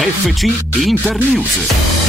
FC Internews.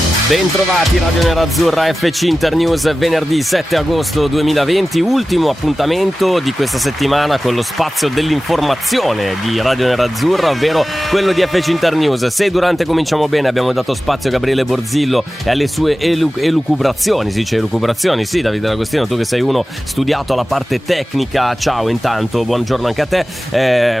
Bentrovati Radio Nerazzurra FC Internews venerdì 7 agosto 2020, ultimo appuntamento di questa settimana con lo spazio dell'informazione di Radio Nerazzurra, ovvero quello di FC Internews. Se durante Cominciamo Bene abbiamo dato spazio a Gabriele Borzillo e alle sue elu- elucubrazioni, si dice elucubrazioni, sì Davide D'Agostino, tu che sei uno studiato alla parte tecnica, ciao intanto, buongiorno anche a te. Eh,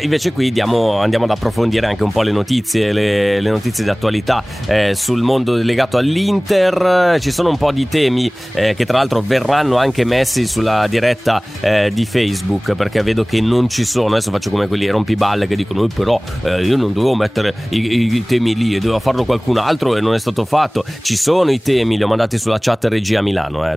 invece qui diamo, andiamo ad approfondire anche un po' le notizie, le, le notizie di attualità eh, sul mondo legato all'Inter. Ci sono un po' di temi eh, che tra l'altro verranno anche messi sulla diretta eh, di Facebook perché vedo che non ci sono. Adesso faccio come quelli rompiballe che dicono eh, però eh, io non dovevo mettere i, i temi lì, doveva farlo qualcun altro e non è stato fatto. Ci sono i temi, li ho mandati sulla chat regia Milano, eh,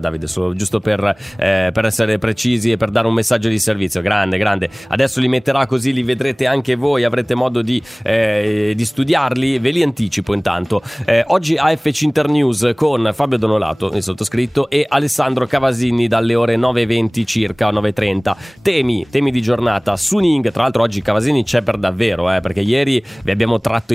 Davide, solo giusto per, eh, per essere precisi e per dare un messaggio di servizio. Grande, grande. Adesso li metterà così li vedrete anche voi, avrete modo di, di studiarli. Ve li anticipo intanto. oggi AFC Internews con Fabio Donolato, il sottoscritto, e Alessandro Cavasini dalle ore 9.20 circa 9.30. Temi, temi di giornata. Suning, tra l'altro oggi Cavasini c'è per davvero, eh, perché ieri vi abbiamo tratto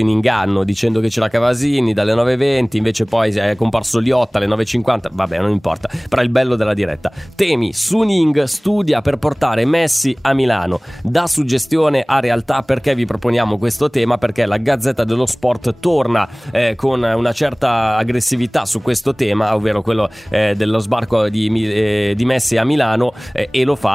in inganno dicendo che c'era Cavasini dalle 9.20, invece poi è comparso Liotta alle 9.50, vabbè non importa, però il bello della diretta. Temi, Suning studia per portare Messi a Milano. Da suggestione a realtà perché vi proponiamo questo tema, perché la Gazzetta dello Sport torna eh, con una certa aggressività su questo tema, ovvero quello eh, dello sbarco di, eh, di, Messi a Milano eh, e lo fa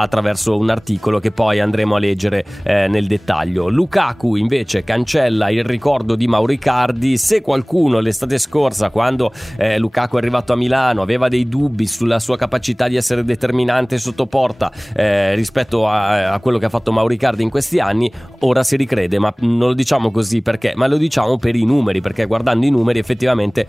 attraverso un articolo che poi andremo a leggere eh, nel dettaglio. Lukaku invece cancella il ricordo di Mauricardi, se qualcuno l'estate scorsa quando eh, Lukaku è arrivato a Milano aveva dei dubbi sulla sua capacità di essere determinante sotto porta eh, rispetto a, a, quello che ha fatto Mauricardi in questi anni, ora si ricrede, ma non lo diciamo così perché, ma lo diciamo per i numeri, perché guardando i numeri effettivamente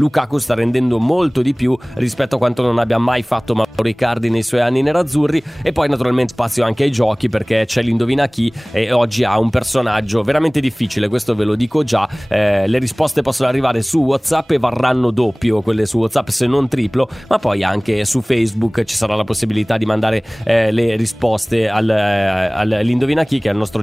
Lukaku sta rendendo molto di più rispetto a quanto non abbia mai fatto Mauro Riccardi nei suoi anni nerazzurri e poi naturalmente spazio anche ai giochi perché c'è l'indovina chi e oggi ha un personaggio veramente difficile, questo ve lo dico già, eh, le risposte possono arrivare su Whatsapp e varranno doppio quelle su Whatsapp se non triplo, ma poi anche su Facebook ci sarà la possibilità di mandare eh, le risposte al, eh, all'indovina chi che è il nostro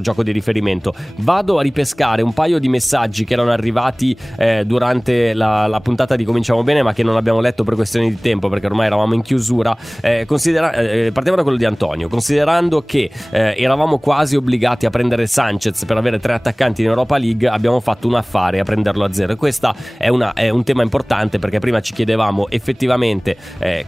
gioco di riferimento. Vado a ripescare un paio di messaggi che erano arrivati eh, durante la, la puntata puntata di Cominciamo Bene, ma che non abbiamo letto per questioni di tempo, perché ormai eravamo in chiusura. Eh, considera- eh, partiamo da quello di Antonio. Considerando che eh, eravamo quasi obbligati a prendere Sanchez per avere tre attaccanti in Europa League, abbiamo fatto un affare a prenderlo a zero. E questo è, è, un tema importante perché prima ci chiedevamo effettivamente eh,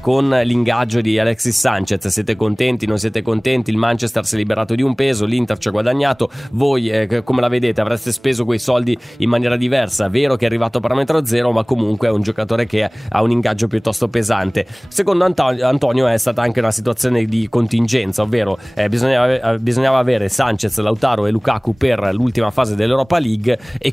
con l'ingaggio di Alexis Sanchez, siete contenti, non siete contenti? Il Manchester si è liberato di un peso, l'Inter ci ha guadagnato. Voi eh, come la vedete? Avreste speso quei soldi in maniera diversa? Vero che è arrivato a parametro zero, ma comunque è un giocatore che ha un ingaggio piuttosto pesante. Secondo Antonio è stata anche una situazione di contingenza, ovvero eh, bisognava, bisognava, avere Sanchez, Lautaro e Lukaku per l'ultima fase dell'Europa League e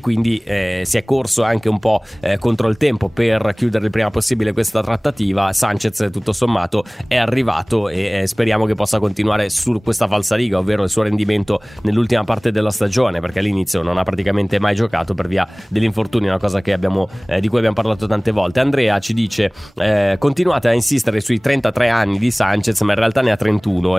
quindi eh, si è corso anche un po' eh, contro il tempo per chiudere il prima possibile questa trattativa. Sanchez tutto sommato è arrivato e eh, speriamo che possa continuare su questa falsa riga, ovvero il suo rendimento nell'ultima parte della stagione, perché all'inizio non ha praticamente mai giocato per via degli infortuni, una cosa abbiamo, eh, di cui abbiamo parlato tante volte. Andrea ci dice: eh, Continuate a insistere sui 33 anni di Sanchez, ma in realtà ne ha 31.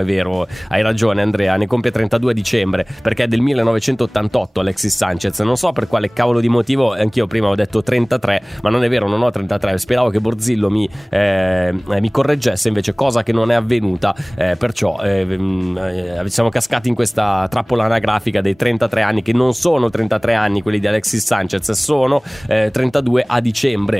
È vero, hai ragione, Andrea. Ne compie 32 a dicembre perché è del 1988 Alexis Sanchez. Non so per quale cavolo di motivo, anch'io prima ho detto 33, ma non è vero, non ho 33. Speravo che Borzillo mi, eh, mi correggesse, invece, cosa che non è avvenuta. Eh, perciò eh, mm, eh, siamo cascati in questa trappola anagrafica dei 33 anni, che non sono 33 anni quelli di Alexis Sanchez, sono 32 eh, a dicembre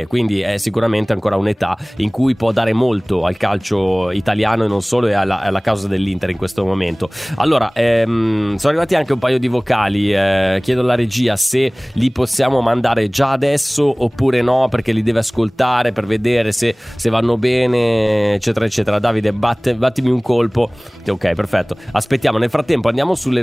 ottobre, quindi è sicuramente ancora un'età in cui può dare molto al calcio italiano e non solo e alla, alla causa dell'Inter in questo momento. Allora, ehm, sono arrivati anche un paio di vocali, eh, chiedo alla regia se li possiamo mandare già adesso oppure no, perché li deve ascoltare per vedere se, se vanno bene, eccetera, eccetera. Davide, batte, battimi un colpo. Ok, perfetto. Aspettiamo, nel frattempo andiamo sulle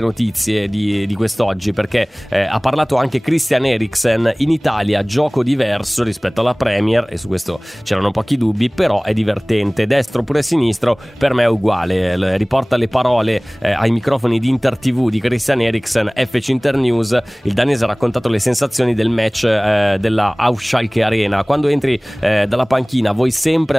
notizie di, di quest'oggi, perché eh, ha parlato anche Christian Eriksen in Italia, gioco diverso rispetto alla Premier, e su questo c'erano pochi dubbi, però è divertente. Destro oppure sinistro, per me è uguale. Riporta le parole eh, ai microfoni di Inter TV di Christian Eriksen, FC Inter News. Il danese ha raccontato le sensazioni del match eh, della Aufschalke Arena. Quando entri eh, dalla panchina vuoi sempre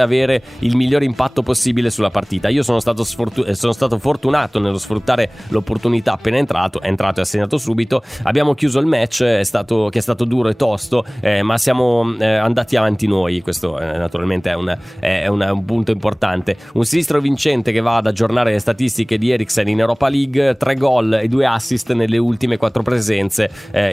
avere il miglior impatto possibile sulla partita. Io sono stato, sfortu- eh, sono stato fortunato nello sfruttare l'opportunità appena entrato, è entrato e ha segnato subito. Abbiamo chiuso il match, è stato, che è stato duro e tosto, eh, ma siamo eh, andati avanti noi. Questo eh, naturalmente è, un, è un, un, punto importante. Un sinistro vincente che va ad aggiornare le statistiche di Eriksen in Europa League, tre gol e due assist nelle ultime quattro presenze eh,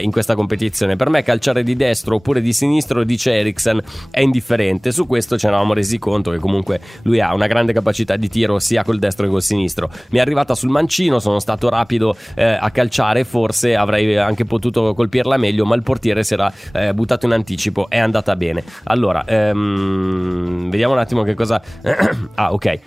in questa competizione. Per me calciare di destro oppure di sinistro, dice Eriksen, è indifferente. Su questo ci eravamo resi conto che comunque lui ha una grande capacità di tiro sia col destro che col sinistro. Mi è arrivata sul mancino, sono stato rapido eh, a calciare, forse avrei anche potuto colpirla meglio, ma il portiere si era eh, buttato in anticipo, è andata bene. Allora, ehm, vediamo un attimo che cosa... ah, ok.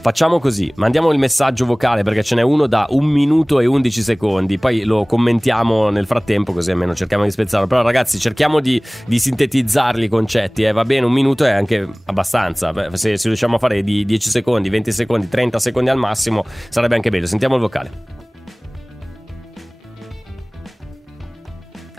Facciamo così, mandiamo il messaggio vocale perché ce n'è uno da un minuto e 11 secondi, poi lo commentiamo nel frattempo così almeno cerchiamo di spezzarlo. Però ragazzi cerchiamo di, di sintetizzarli i concetti, eh. va bene, un minuto è anche abbastanza, se, se riusciamo a fare di 10 secondi, 20 secondi, 30 secondi al massimo sarebbe anche bello. Sentiamo il vocale.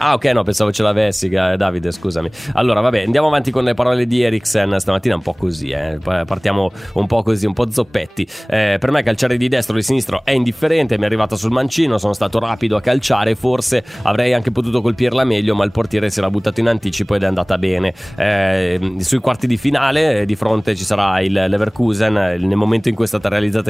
Ah, ok, no, pensavo ce l'avessi, Davide, scusami. Allora, vabbè, andiamo avanti con le parole di Eriksen. Stamattina un po' così, eh. Partiamo un po' così, un po' zoppetti. Eh, per me calciare di destro o di sinistro è indifferente, mi è arrivato sul mancino, sono stato rapido a calciare, forse avrei anche potuto colpirla meglio, ma il portiere si era buttato in anticipo ed è andata bene. Eh, sui quarti di finale, di fronte ci sarà il Leverkusen. Nel momento in cui è stata realizzata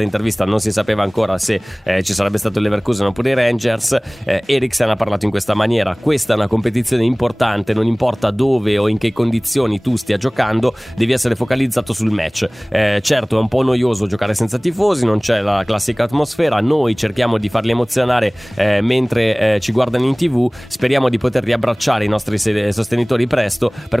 l'intervista non si sapeva ancora se eh, ci sarebbe stato il Leverkusen oppure i Rangers. Eh, Eriksen ha parlato in questa maniera. Questa è una competizione importante, non importa dove o in che condizioni tu stia giocando, devi essere focalizzato sul match. Eh, certo, è un po' noioso giocare senza tifosi, non c'è la classica atmosfera, noi cerchiamo di farli emozionare eh, mentre eh, ci guardano in tv, speriamo di poter riabbracciare i nostri sostenitori presto. Per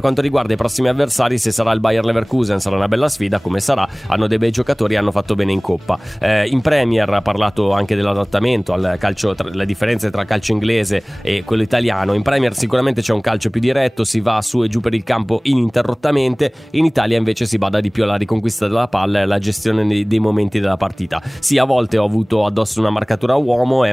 quanto riguarda i prossimi avversari, se sarà il Bayer Leverkusen sarà una bella sfida, come sarà, hanno dei bei giocatori, hanno fatto bene in coppa. Eh, in Premier ha parlato anche dell'adattamento al calcio, tra, le differenze tra calcio inglese e quello italiano italiano. In Premier sicuramente c'è un calcio più diretto, si va su e giù per il campo ininterrottamente. In Italia invece si bada di più alla riconquista della palla e alla gestione dei momenti della partita. Sì, a volte ho avuto addosso una marcatura uomo, è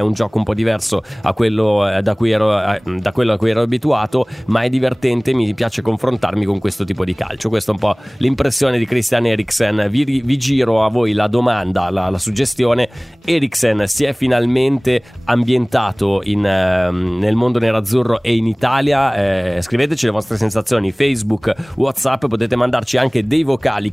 un gioco un po' diverso a quello, eh, da, cui ero, eh, da quello a cui ero abituato, ma è divertente, mi piace confrontarmi con questo tipo di calcio. Questa è un po' l'impressione di Christian Eriksen. Vi, vi giro a voi la domanda, la, la suggestione. Eriksen si è finalmente ambientato in, eh, nel mondo nerazzurro azzurro e in Italia. Eh, scriveteci le vostre sensazioni, Facebook, Whatsapp, potete mandarci anche dei vocali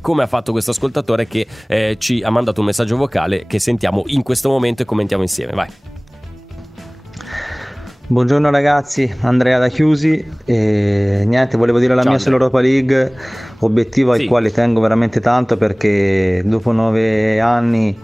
come ha fatto questo ascoltatore che eh, ci ha mandato un messaggio vocale che sentiamo in questo momento e commentiamo insieme. Vai. Buongiorno ragazzi, Andrea da Chiusi e niente, volevo dire la Ciao, mia sull'Europa League, obiettivo sì. al quale tengo veramente tanto perché dopo nove anni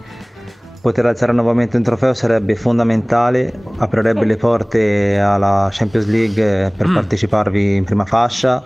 poter alzare nuovamente un trofeo sarebbe fondamentale, aprirebbe le porte alla Champions League per mm. parteciparvi in prima fascia,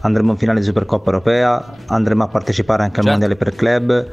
andremo in finale di Supercoppa Europea, andremo a partecipare anche al certo. Mondiale per Club,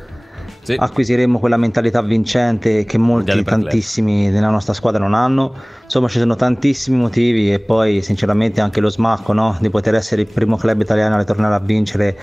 sì. acquisiremo quella mentalità vincente che molti, tantissimi della nostra squadra non hanno. Insomma, ci sono tantissimi motivi e poi sinceramente anche lo smacco no? di poter essere il primo club italiano a ritornare a vincere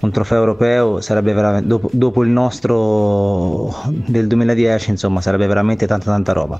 un trofeo europeo sarebbe veramente dopo, dopo, il nostro del 2010 insomma sarebbe veramente tanta tanta roba.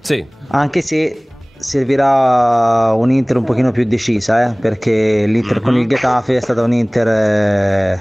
Sì. anche se servirà un Inter un pochino più decisa eh, perché l'Inter con il Getafe è stata un Inter eh,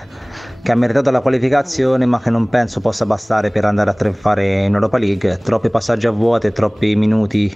che ha meritato la qualificazione ma che non penso possa bastare per andare a trionfare in Europa League. Troppi passaggi a vuote troppi minuti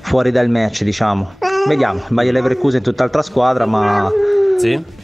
fuori dal match diciamo. Vediamo Bayer Leverkusen è tutt'altra squadra ma sì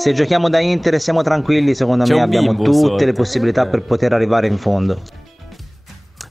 se giochiamo da Inter e siamo tranquilli, secondo C'è me abbiamo tutte sotto. le possibilità per poter arrivare in fondo.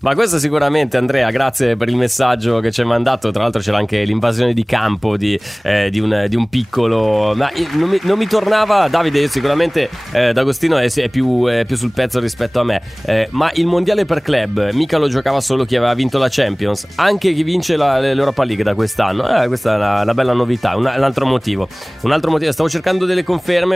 Ma questo sicuramente Andrea, grazie per il messaggio che ci hai mandato, tra l'altro c'era anche l'invasione di campo di, eh, di, un, di un, piccolo... Ma non mi, non mi, tornava, Davide, sicuramente eh, D'Agostino è, è, più, è, più, sul pezzo rispetto a me, eh, ma il mondiale per club mica lo giocava solo chi aveva vinto la Champions, anche chi vince la, l'Europa League da quest'anno. Eh, questa è una, una bella novità, un, un, altro motivo. Un altro motivo, stavo cercando delle conferme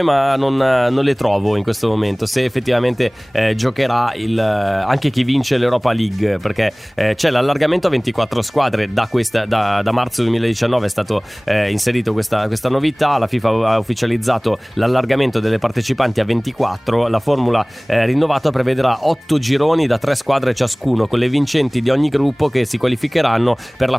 ma non, non le trovo in questo momento, se effettivamente eh, giocherà il, anche chi vince l'Europa League, perché eh, c'è l'allargamento a 24 squadre da, questa, da, da marzo 2019 è stato eh, inserito questa, questa, novità, la FIFA ha ufficializzato l'allargamento delle partecipanti a 24, la formula eh, rinnovata prevederà 8 gironi da 3 squadre ciascuno con le vincenti di ogni gruppo che si qualificheranno per la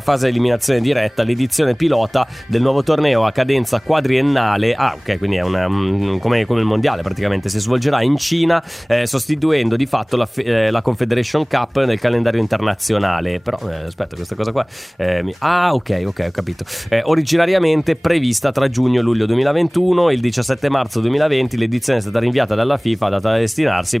fase eliminazione diretta, l'edizione pilota del nuovo torneo a cadenza quadriennale, ah ok quindi è una, um, come, come, il mondiale praticamente, si svolgerà in Cina eh, sostituendo di fatto la, eh, la, Confederation Cup nel calendario internazionale, però eh, aspetta questa cosa qua, eh, mi... ah ok ok ho capito, eh, originariamente prevista tra giugno e luglio 2021, il 17 marzo 2020 l'edizione è stata rinviata dalla FIFA data da destinarsi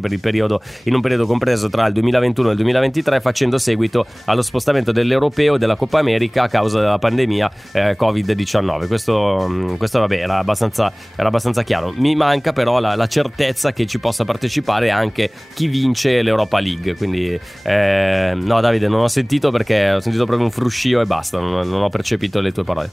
per il periodo, in un periodo compreso tra il 2021 e il 2023 facendo seguito allo spostamento dell'Europeo e della Coppa America a causa della pandemia eh, Covid-19. Questo, mm, questo vabbè, era abbastanza, era abbastanza, chiaro. Mi manca però la, la, certezza che ci possa partecipare anche chi vince l'Europa League. Quindi, eh, no, Davide, non ho sentito perché ho sentito proprio un fruscio e basta. Non, non ho percepito le tue parole.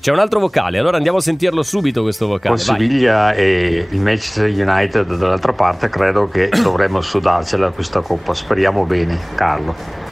C'è un altro vocale, allora andiamo a sentirlo subito questo vocale. Con Siviglia e il Manchester United dall'altra parte credo che dovremmo sudarcela questa coppa, speriamo bene Carlo.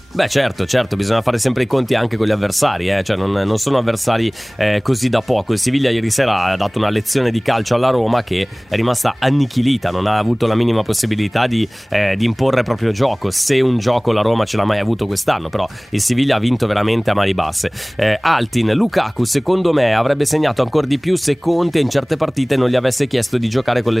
Beh, certo, certo, bisogna fare sempre i conti anche con gli avversari, eh? cioè non, non, sono avversari eh, così da poco. Il Siviglia ieri sera ha dato una lezione di calcio alla Roma che è rimasta annichilita, non ha avuto la minima possibilità di, eh, di imporre proprio gioco. Se un gioco la Roma ce l'ha mai avuto quest'anno, però il Siviglia ha vinto veramente a mani basse. Eh, Altin, Lukaku, secondo me, avrebbe segnato ancora di più se Conte in certe partite non gli avesse chiesto di giocare con le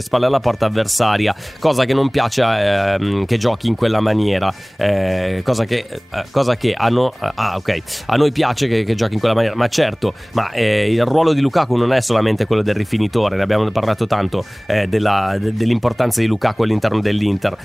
spalle alla porta avversaria, cosa che non piace ehm, che giochi in quella maniera, eh, cosa che cosa che a, no, ah, okay. a, noi piace che, che, giochi in quella maniera, ma certo, ma eh, il ruolo di Lukaku non è solamente quello del rifinitore, ne abbiamo parlato tanto eh, della, de, dell'importanza di Lukaku all'interno dell'Inter.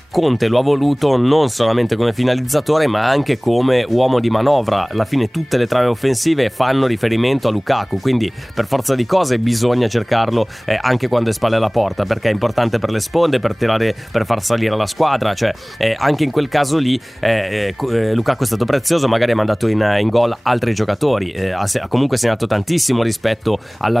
Conte lo ha voluto non solamente come finalizzatore ma anche come uomo di manovra. Alla fine tutte le trame offensive fanno riferimento a Lukaku, quindi per forza di cose bisogna cercarlo eh, anche quando è spalle alla porta perché è importante per le sponde, per, tirare, per far salire la squadra, cioè eh, anche in quel caso lì eh, eh, eh Lukaku è stato prezioso, magari ha mandato in, in gol altri giocatori, eh, ha, ha, comunque segnato tantissimo rispetto alla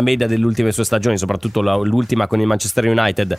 media delle ultime sue stagioni, soprattutto l'ultima con il Manchester United.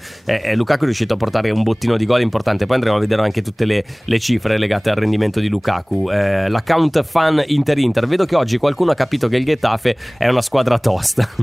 Lukaku è riuscito a portare un bottino di gol importante importante. Poi andremo a vedere anche tutte le, le cifre legate al rendimento di Lukaku. Eh, l'account fan Inter-Inter. Vedo che oggi qualcuno ha capito che il Getafe è una squadra tosta.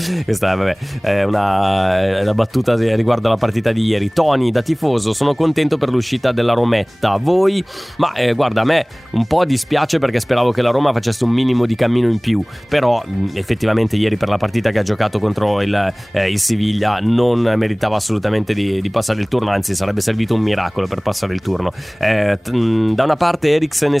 Questa vabbè, è una, una battuta riguardo alla partita di ieri. Tony, da tifoso, sono contento per l'uscita della Rometta. Voi? Ma eh, guarda, a me un po' dispiace perché speravo che la Roma facesse un minimo di cammino in più. Però mh, effettivamente ieri per la partita che ha giocato contro il, eh, il Siviglia non meritava assolutamente di, di passare il turno, anzi sarebbe servito un miracolo per passare il turno. Eh, t- mm, da una parte Eriksen e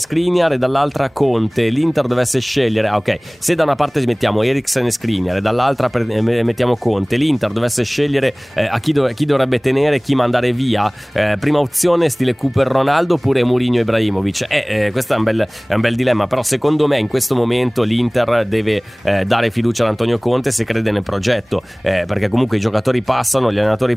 Skriniar e dall'altra Conte. L'Inter dovesse scegliere, ah, ok, se da una parte mettiamo Eriksen e Skriniar e dall'altra per, eh, mettiamo Conte, l'Inter dovesse scegliere eh, a chi, do- chi, dovrebbe tenere, chi mandare via. Eh, prima opzione stile Cooper Ronaldo oppure Mourinho Ibrahimovic. Eh, eh, questo è un, bel, è un, bel, dilemma, però secondo me in questo momento l'Inter deve dare fiducia ad Antonio Conte se crede nel progetto, perché comunque i giocatori passano, gli allenatori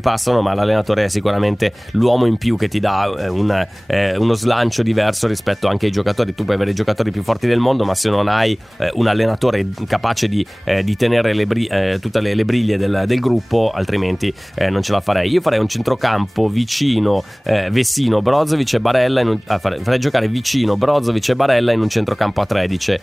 passano, ma l'allenatore è sicuramente l'uomo in più che ti dà eh, un, eh, uno slancio diverso rispetto anche ai giocatori. Tu puoi avere i giocatori più forti del mondo, ma se non hai eh, un allenatore capace di, eh, di tenere le bri- eh, tutte le, le, briglie del, del gruppo, altrimenti eh, non ce la farei. Io farei un centrocampo vicino Vessino, Brozovic e Barella. Un, ah, farei, giocare vicino Brozovic e Barella in un centrocampo a 13.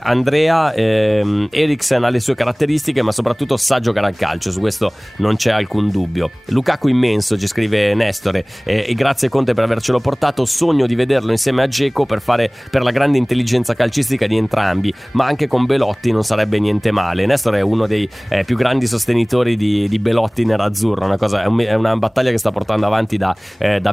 Andrea ehm, Eriksen ha le sue caratteristiche, ma soprattutto sa giocare al calcio. Su questo non c'è alcun dubbio. Lukaku immenso, ci scrive Nest Nestore e, e grazie Conte per avercelo portato. Sogno di vederlo insieme a Geco per, fare, per la grande intelligenza calcistica di entrambi, ma anche con Belotti non sarebbe niente male. Nestore è uno dei eh, più grandi sostenitori di, di Belotti nerazzurro, una cosa, è, un, è, una battaglia che sta portando avanti da, eh, da,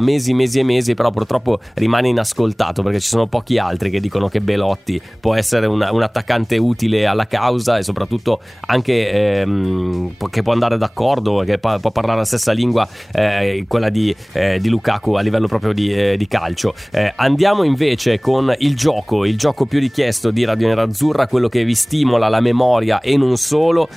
mesi, mesi e mesi, però purtroppo rimane inascoltato perché ci sono pochi altri che dicono che Belotti può essere una, un attaccante utile alla causa e soprattutto anche ehm, che può andare d'accordo, che può parlare la stessa lingua, eh, quella di di, eh, di Lukaku a livello proprio di, eh, di calcio. Eh, andiamo invece con il gioco, il gioco più richiesto di Radio Nerazzurra, quello che vi stimola la memoria e non solo.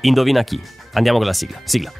Indovina chi? Andiamo con la sigla. Sigla.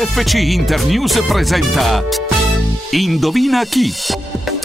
FC Internews presenta Indovina chi?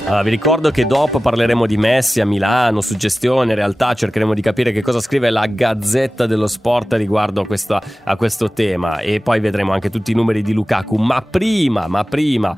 Allora, vi ricordo che dopo parleremo di Messi a Milano, suggestione, realtà cercheremo di capire che cosa scrive la Gazzetta dello Sport riguardo a, questa, a questo tema e poi vedremo anche tutti i numeri di Lukaku. Ma prima, ma prima,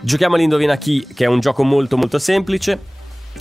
giochiamo all'Indovina chi, che è un gioco molto molto semplice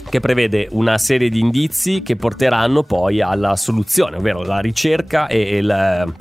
che prevede una serie di indizi che porteranno poi alla soluzione, ovvero la ricerca e il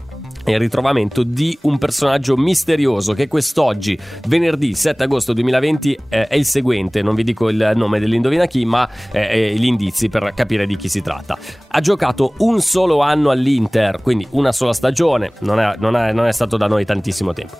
il ritrovamento di un personaggio misterioso che quest'oggi, venerdì 7 agosto 2020, eh, è il seguente. Non vi dico il nome dell'indovina chi, ma eh, gli indizi per capire di chi si tratta. Ha giocato un solo anno all'Inter, quindi una sola stagione, non è, non è, non è stato da noi tantissimo tempo.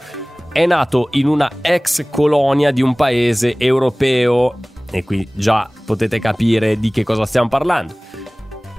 È nato in una ex colonia di un paese europeo e qui già potete capire di che cosa stiamo parlando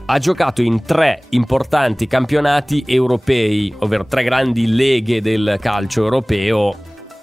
ha giocato in tre importanti campionati europei, ovvero tre grandi leghe del calcio europeo.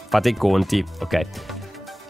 Fate i conti, ok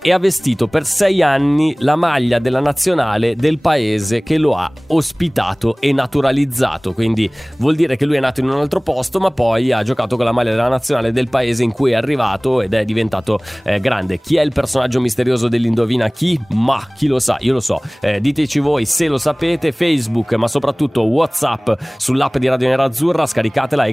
e ha vestito per sei anni la maglia della nazionale del paese che lo ha ospitato e naturalizzato. Quindi vuol dire che lui è nato in un altro posto, ma poi ha giocato con la maglia della nazionale del paese in cui è arrivato ed è diventato eh, grande. Chi è il personaggio misterioso dell'Indovina chi? Ma chi lo sa? Io lo so. Eh, diteci voi se lo sapete. Facebook, ma soprattutto WhatsApp sull'app di Radio Nera Azzurra. Scaricatela, è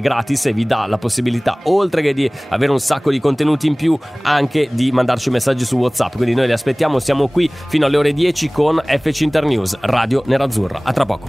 gratis e vi dà la possibilità, oltre che di avere un sacco di contenuti in più, anche di mandarci messaggi su WhatsApp WhatsApp. Quindi noi li aspettiamo, siamo qui fino alle ore 10 con FC Internews, Radio Nerazzurra. A tra poco.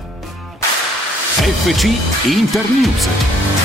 FC Internews.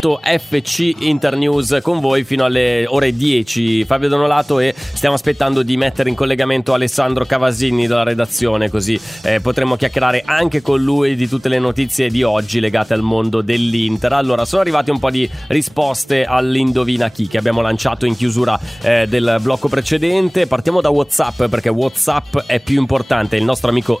FC Internews con voi fino alle ore 10. Fabio Donolato e stiamo aspettando di mettere in collegamento Alessandro Cavasini dalla redazione così eh, potremo chiacchierare anche con lui di tutte le notizie di oggi legate al mondo dell'Inter. Allora, sono arrivate un po' di risposte all'Indovina chi che abbiamo lanciato in chiusura eh, del blocco precedente. Partiamo da WhatsApp perché WhatsApp è più importante. Il nostro amico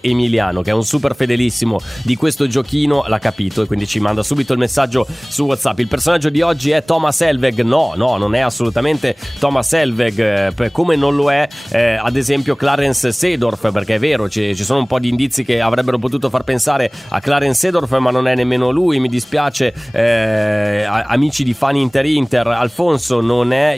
Emiliano che è un super fedelissimo di questo giochino l'ha capito e quindi ci manda subito il messaggio su WhatsApp. Il il personaggio di oggi è Thomas Helveg. No, no, non è assolutamente Thomas Helveg, eh, come non lo è eh, ad esempio Clarence Sedorf, perché è vero, ci, ci, sono un po' di indizi che avrebbero potuto far pensare a Clarence Sedorf, ma non è nemmeno lui, mi dispiace, eh, amici di Fani Inter Inter, Alfonso non è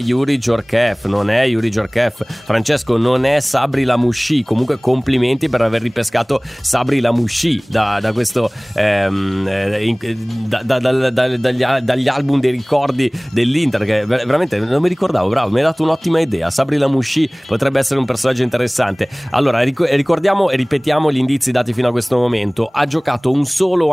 Yuri Giorkev, non è Yuri Giorkev, Francesco non è Sabri Lamouchi, comunque complimenti per aver ripescato Sabri Lamouchi da, da questo, ehm, eh, da, da, dagli, dagli dagli album dei ricordi dell'Inter, che veramente non mi ricordavo, bravo, mi hai dato un'ottima idea. Sabri Lamouchi potrebbe essere un personaggio interessante. Allora, ricordiamo e ripetiamo gli indizi dati fino a questo momento. Ha giocato un solo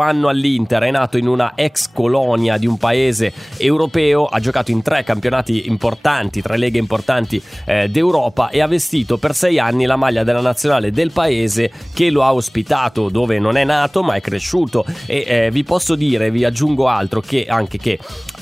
anno all'Inter, è nato in una ex colonia di un paese europeo, ha giocato in tre campionati importanti, tre leghe importanti eh, d'Europa e ha vestito per sei anni la maglia della nazionale del paese che lo ha ospitato, dove non è nato ma è cresciuto. E eh, vi posso dire, vi aggiungo altro, che anche che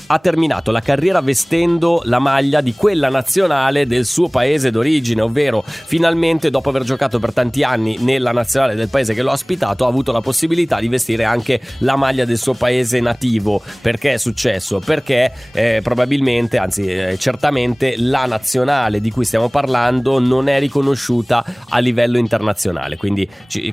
ha terminato la carriera vestendo la maglia di quella nazionale del suo paese d'origine, ovvero finalmente dopo aver giocato per tanti anni nella nazionale del paese che l'ha ospitato ha avuto la possibilità di vestire anche la maglia del suo paese nativo. Perché è successo? Perché eh, probabilmente, anzi eh, certamente la nazionale di cui stiamo parlando non è riconosciuta a livello internazionale, quindi ci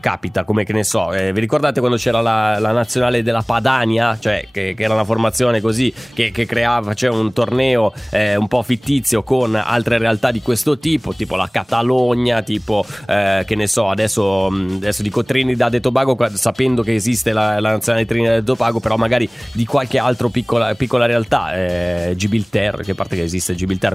capita come che ne so, eh, vi ricordate quando c'era la, la nazionale della Padania, cioè che, che era una formazione così che che, che creava, faceva un torneo eh, un po' fittizio con altre realtà di questo tipo, tipo la Catalogna, tipo eh, che ne so, adesso, mm, adesso dico Trinidad e Tobago sapendo che esiste la, la nazionale Trinidad e Tobago, però magari di qualche altra piccola, piccola realtà, eh, Gibilterra, che parte che esiste Gibilterra,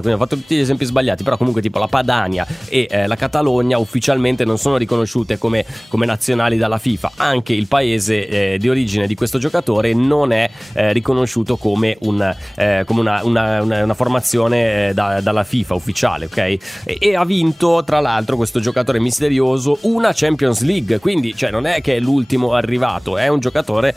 quindi ho fatto tutti gli esempi sbagliati, però comunque tipo la Padania e eh, la Catalogna ufficialmente non sono riconosciute come, come nazionali dalla FIFA, anche il paese eh, di origine di questo giocatore non è eh, riconosciuto come un un, eh, come una, una, una, una formazione eh, da, dalla FIFA ufficiale, ok? E, e, ha vinto tra l'altro questo giocatore misterioso una Champions League, quindi cioè, non è che è l'ultimo arrivato, è un giocatore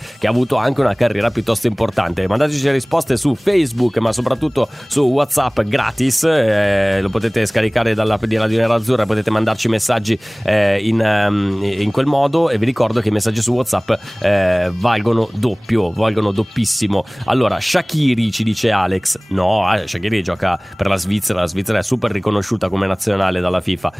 che ha avuto anche una carriera piuttosto importante. Mandateci le risposte su Facebook, ma soprattutto su WhatsApp gratis, eh, lo potete scaricare dall'app di Radio Nerazzurra, potete mandarci messaggi eh, in, um, in, quel modo e vi ricordo che i messaggi su WhatsApp eh, valgono doppio, valgono doppissimo. Allora, Shakiri ci dice Alex, no, eh, Shakiri gioca per la Svizzera, la Svizzera è super riconosciuta come nazionale dalla FIFA.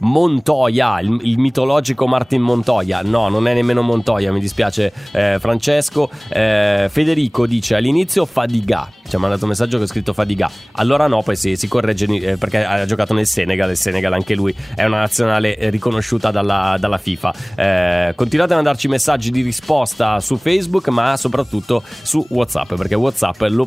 Montoya, il, il mitologico Martin Montoya, no, non è nemmeno Montoya, mi dispiace eh, Francesco. Eh, Federico dice all'inizio Fadiga, ci ha mandato un messaggio che ho scritto Fadiga, allora no, poi si, si corregge eh, perché ha giocato nel Senegal, il Senegal anche lui è una nazionale riconosciuta dalla, dalla FIFA. Eh, continuate a mandarci messaggi di risposta su Facebook, ma soprattutto su WhatsApp, perché WhatsApp lo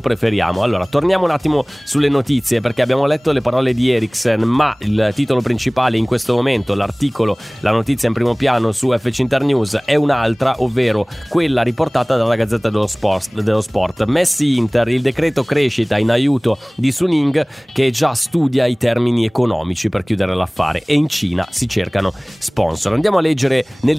preferiamo. Allora, torniamo un attimo sulle notizie, perché abbiamo letto le parole di Eriksen, ma il titolo principale in questo momento, l'articolo, la notizia in primo piano su FC Internews è un'altra, ovvero quella riportata dalla Gazzetta dello Sport. Dello sport. Messi Inter, il decreto crescita in aiuto di Suning che già studia i termini economici per chiudere l'affare e in Cina si cercano sponsor. Andiamo a leggere nel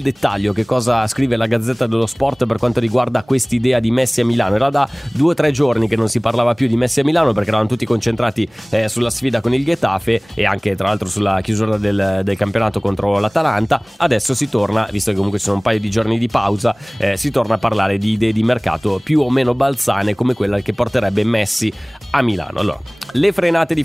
dettaglio che cosa scrive la Gazzetta dello Sport per quanto riguarda quest'idea di Messi a Milano. Era da due o tre giorni che non si parlava più di Messi a Milano perché erano tutti concentrati eh, sulla sfida con il Getafe e anche tra l'altro sulla chiusura del, del, campionato contro l'Atalanta. Adesso si torna, visto che comunque ci sono un paio di giorni di pausa, eh, si torna a parlare di idee di mercato più o meno balzane come quella che porterebbe Messi a Milano. Allora, le frenate di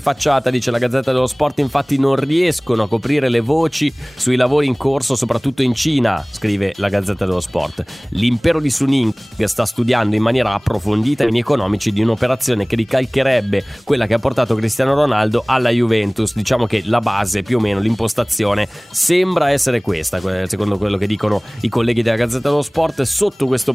facciata, dice la Gazzetta dello Sport, infatti non riescono a coprire le voci sui lavori in corso, soprattutto in Cina, scrive la Gazzetta dello Sport. L'impero di Suning sta studiando in maniera approfondita i temi economici di un'operazione che ricalcherebbe quella che ha portato Cristiano Ronaldo alla Juventus. Diciamo che la base, più o meno l'impostazione, sembra essere questa, secondo quello che dicono i colleghi della Gazzetta dello Sport. Sotto questo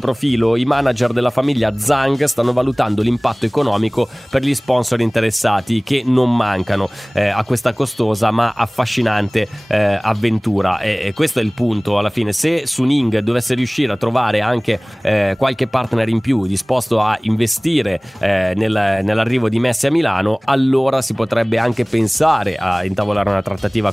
profilo, i manager della famiglia Zhang stanno valutando l'impatto economico per gli sponsor interessati che non mancano eh, a questa costosa ma affascinante eh, avventura. E, e, questo è il punto alla fine. Se Suning dovesse riuscire a trovare anche eh, qualche partner in più disposto a investire eh, nel, nell'arrivo di Messi a Milano, allora si potrebbe anche pensare a intavolare una trattativa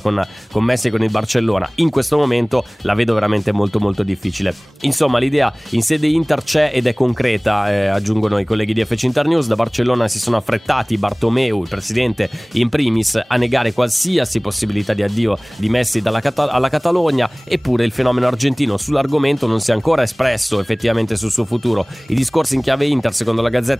con, con Messi e con il Barcellona. In questo momento la vedo veramente molto molto difficile. Insomma, l'idea in sede Inter c'è ed è concreta, eh, aggiungono i colleghi di FC Internews. Da Barcellona si sono affrettati Bartomeu, il presidente in primis, a negare qualsiasi possibilità di addio di Messi Cata- alla Catalogna, eppure il fenomeno argentino sull'argomento non si è ancora espresso effettivamente sul suo futuro. I discorsi in chiave Inter, secondo la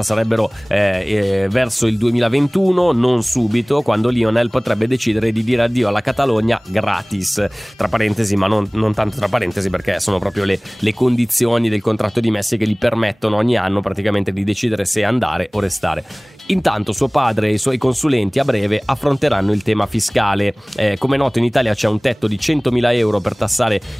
Sarebbero eh, eh, verso il 2021, non subito, quando Lionel potrebbe decidere di dire addio alla Catalogna gratis. Tra parentesi, ma non, non tanto tra parentesi, perché sono proprio le, le condizioni del contratto di Messi che gli permettono ogni anno praticamente di decidere se andare o restare. Intanto suo padre e i suoi consulenti a breve affronteranno il tema fiscale. Eh, come noto in Italia c'è un tetto di 100.000 euro per tassare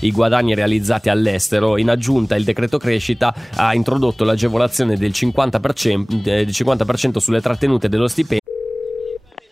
i guadagni realizzati all'estero. In aggiunta il decreto crescita ha introdotto l'agevolazione del 50%, eh, del 50% sulle trattenute dello stipendio.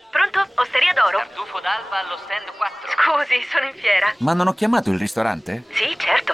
Pronto? Osteria d'oro? Tartufo d'alba allo stand 4. Scusi, sono in fiera. Ma non ho chiamato il ristorante? Sì, certo.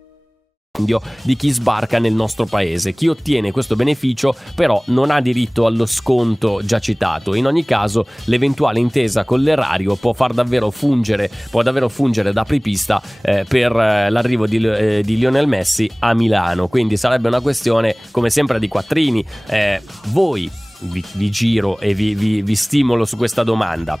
di chi sbarca nel nostro paese. Chi ottiene questo beneficio però non ha diritto allo sconto già citato. In ogni caso l'eventuale intesa con l'erario può far davvero fungere, può davvero fungere da apripista eh, per eh, l'arrivo di, eh, di, Lionel Messi a Milano. Quindi sarebbe una questione come sempre di quattrini. Eh, voi vi, vi, giro e vi, vi, vi stimolo su questa domanda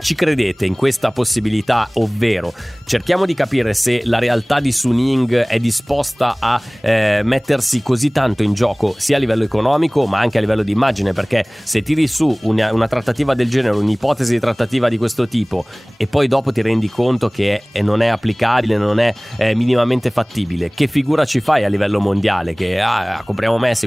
Ci credete in questa possibilità, ovvero cerchiamo di capire se la realtà di Suning è disposta a eh, mettersi così tanto in gioco sia a livello economico ma anche a livello di immagine, perché se tiri su una, una trattativa del genere, un'ipotesi di trattativa di questo tipo e poi dopo ti rendi conto che è, non è applicabile, non è eh, minimamente fattibile, che figura ci fai a livello mondiale? Che ah, compriamo Messi,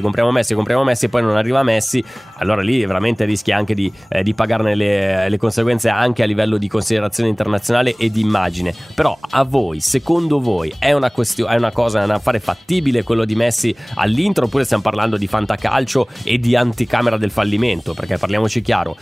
compriamo Messi, compriamo Messi e poi non arriva Messi, allora lì veramente rischi anche di, eh, di pagarne le, le conseguenze anche a livello di considerazione internazionale e di immagine. Però a voi, secondo voi, è una, questio- è una cosa, è un affare fattibile quello di Messi all'intro oppure stiamo parlando di fantacalcio e di anticamera del fallimento? Perché parliamoci chiaro,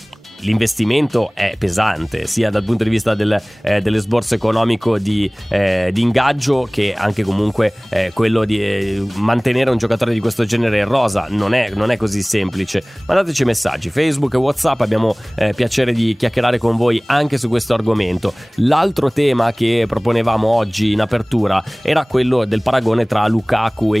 l'investimento è pesante, sia dal punto di vista del, eh, dell'esborso economico di, eh, di, ingaggio che anche comunque eh, quello di eh, mantenere un giocatore di questo genere in rosa. Non è, non è, così semplice. Mandateci messaggi, Facebook e Whatsapp, abbiamo eh, piacere di chiacchierare con voi anche su questo argomento. L'altro tema che proponevamo oggi in apertura era quello del paragone tra Lukaku e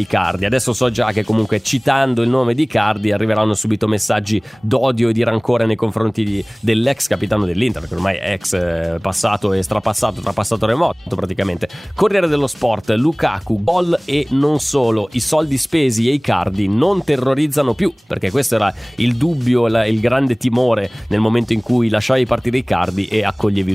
Icardi. Adesso so già che comunque citando il nome di Icardi arriveranno subito messaggi d'odio e di rancore nei confronti di, dell'ex capitano dell'Inter, che ormai è ex eh, passato e strapassato, trapassato remoto praticamente. Corriere dello Sport, Lukaku, gol e non solo, i soldi spesi e i cardi non terrorizzano più, perché questo era il dubbio, la, il grande timore nel momento in cui lasciavi partire i cardi e accoglievi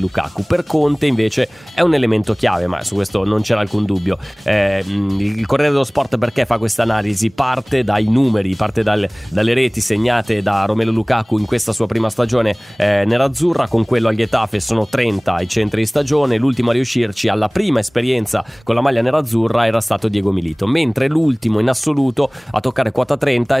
Lukaku. Per Conte invece è un elemento chiave, ma su questo non c'era alcun dubbio. Eh, il Corriere dello Sport perché fa questa analisi? Parte dai numeri, parte dal, dalle reti segnate da Romelo Lukaku in questa sua prima stagione stagione eh, nerazzurra, con quello al Getafe sono 30 ai centri di stagione, l'ultimo a riuscirci alla prima esperienza con la maglia nerazzurra era stato Diego Milito, mentre l'ultimo in assoluto a toccare quota 30 è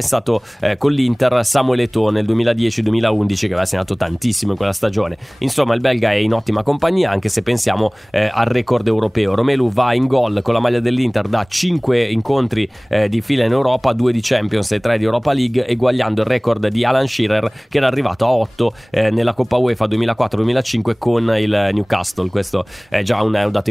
stato eh, con l'Inter Samuel Eto'o nel 2010-2011 che aveva segnato tantissimo in quella stagione. Insomma il belga è in ottima compagnia anche se pensiamo eh, al record europeo. Romelu va in gol con la maglia dell'Inter da 5 incontri eh, di fila in Europa, 2 di Champions e 3 di Europa League, eguagliando il record di Alan Shearer che era arrivato a 8 eh, nella Coppa UEFA 2004-2005 con il Newcastle. Questo è già un, è un dato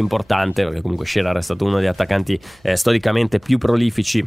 importante perché comunque Shearer è stato uno degli attaccanti eh, storicamente più prolifici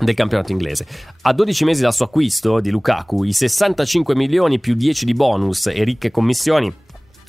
del campionato inglese. A 12 mesi dal suo acquisto di Lukaku, i 65 milioni più 10 di bonus e ricche commissioni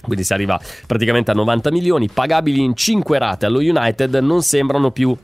quindi si arriva praticamente a 90 milioni, pagabili in 5 rate allo United, non sembrano più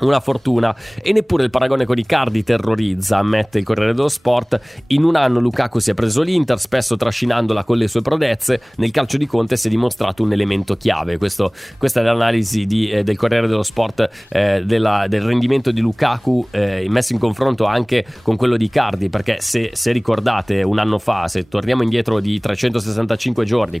una fortuna e neppure il paragone con Icardi terrorizza, ammette il Corriere dello Sport. In un anno Lukaku si è preso l'Inter, spesso trascinandola con le sue prodezze. Nel calcio di Conte si è dimostrato un elemento chiave. Questo, questa è l'analisi di, eh, del Corriere dello Sport eh, della, del rendimento di Lukaku eh, messo in confronto anche con quello di Icardi, perché se, se, ricordate un anno fa, se torniamo indietro di 365 giorni,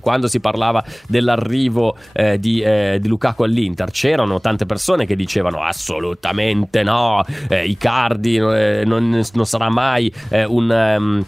quando si parlava dell'arrivo eh, di, eh, di Lukaku all'Inter, c'erano tante persone che dicevano assolutamente assolutamente no, eh, Icardi eh, non, non, sarà mai eh, un... Um,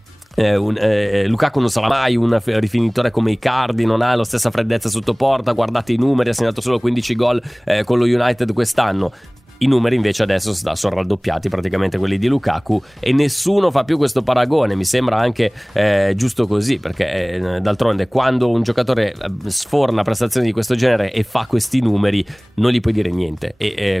eh, un, eh, Lukaku non sarà mai un rifinitore come Icardi, non ha la stessa freddezza sotto porta. Guardate i numeri, ha segnato solo 15 gol eh, con lo United quest'anno. I numeri invece adesso sono raddoppiati praticamente quelli di Lukaku e nessuno fa più questo paragone, mi sembra anche eh, giusto così perché eh, d'altronde quando un giocatore eh, sforna prestazioni di questo genere e fa questi numeri non gli puoi dire niente. E eh,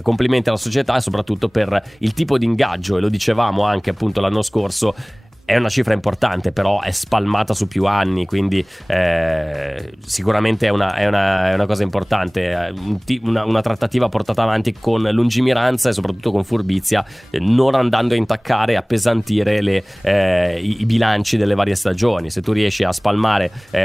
complimenti alla società soprattutto per il tipo di ingaggio e lo dicevamo anche appunto l'anno scorso è una cifra importante, però è spalmata su più anni, quindi eh, sicuramente è una, è, una, è una, cosa importante. Una, una, trattativa portata avanti con lungimiranza e soprattutto con furbizia, non andando a intaccare e appesantire le, eh, i, i, bilanci delle varie stagioni. Se tu riesci a spalmare eh,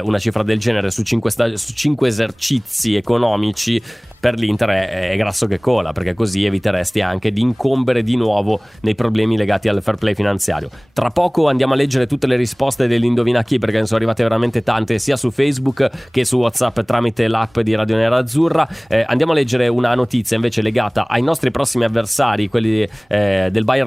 una cifra del genere su cinque, sta- su cinque esercizi economici, per l'Inter è, è, grasso che cola, perché così eviteresti anche di incombere di nuovo nei problemi legati al fair play finanziario. Tra poco andiamo a leggere tutte le risposte dell'Indovina Chi, perché ne sono arrivate veramente tante, sia su Facebook che su WhatsApp tramite l'app di Radio Nera Azzurra. Eh, andiamo a leggere una notizia invece legata ai nostri prossimi avversari, quelli eh, del Bayer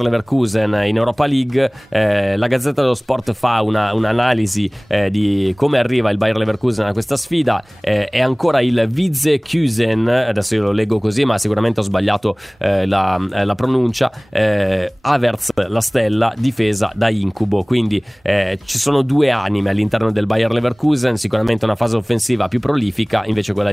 Leverkusen in Europa League. Eh, la Gazzetta dello Sport fa una, un'analisi eh, di come arriva il Bayer Leverkusen a questa sfida. Eh, è ancora il Vize Kusen adesso io lo leggo così, ma sicuramente ho sbagliato eh, la, la, pronuncia. Averz, la stella, difesa da incubo incubo, quindi eh, ci sono due anime all'interno del Bayer Leverkusen, sicuramente una fase offensiva più prolifica, invece quella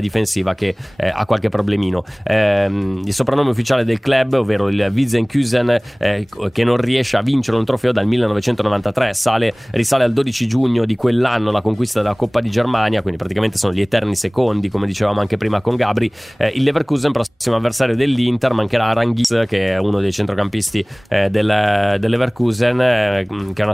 difensiva che eh, ha qualche problemino. Ehm, il soprannome ufficiale del club, ovvero il Wiesenkusen, eh, che non riesce a vincere un trofeo dal 1993, sale, risale al 12 giugno di quell'anno la conquista della Coppa di Germania, quindi praticamente sono gli eterni secondi, come dicevamo anche prima con Gabri. Eh, il Leverkusen, prossimo avversario dell'Inter, mancherà Aranghis, che è uno dei centrocampisti eh, del, del, Leverkusen, eh, che è una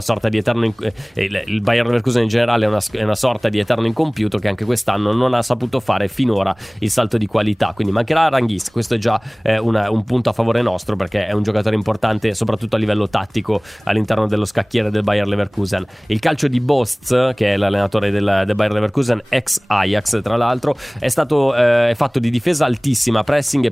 sorta di eterno. In, eh, il, il Bayern Leverkusen in generale è una, è una, sorta di eterno incompiuto che anche quest'anno non ha saputo fare finora il salto di qualità. Quindi mancherà Aranghis, questo è già eh, una, un punto a favore nostro perché è un giocatore importante, soprattutto a livello tattico, all'interno dello scacchiere del Bayern Leverkusen. Il calcio di Bost, che è l'allenatore del, del Bayern Leverkusen, ex Ajax tra l'altro, è stato eh, fatto di difesa altissima, pressing e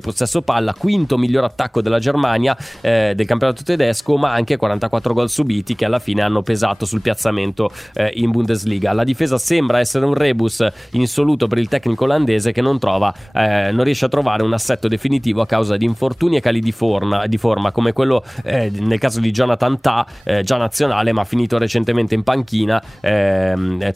possesso palla, quinto miglior attacco della Germania eh, del campionato tedesco, ma anche 44 gol subiti che alla fine hanno pesato sul piazzamento eh, in Bundesliga. La difesa sembra essere un rebus insoluto per il tecnico olandese che non trova, eh, non riesce a trovare un assetto definitivo a causa di infortuni e cali di forma, di forma come quello eh, nel caso di Jonathan Ta, eh, già nazionale ma finito recentemente in panchina. Eh,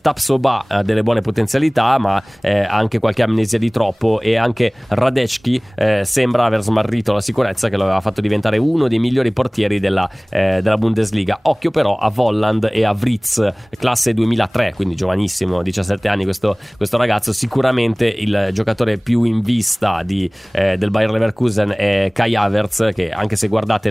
Tapsoba ha delle buone potenzialità ma eh, ha anche qualche amnesia di troppo e anche Radecki eh, sembra aver smarrito la sicurezza che lo aveva fatto diventare uno dei migliori portieri della, eh, della Bundesliga. Occhio però a Volland e a Writz, classe 2003, quindi giovanissimo, 17 anni questo, questo ragazzo. Sicuramente il giocatore più in vista di, eh, del Bayer Leverkusen è Kai Havertz, che anche se guardate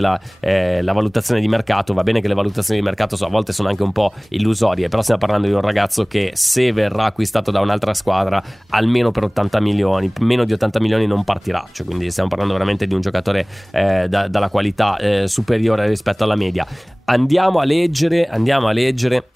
la, eh, la, valutazione di mercato, va bene che le valutazioni di mercato a volte sono anche un po' illusorie, però stiamo parlando di un ragazzo che se verrà acquistato da un'altra squadra almeno per 80 milioni, meno di 80 milioni non partirà, cioè, quindi stiamo parlando veramente di un giocatore eh, da, dalla qualità eh, superiore rispetto alla media. Andiamo a leggere, andiamo a leggere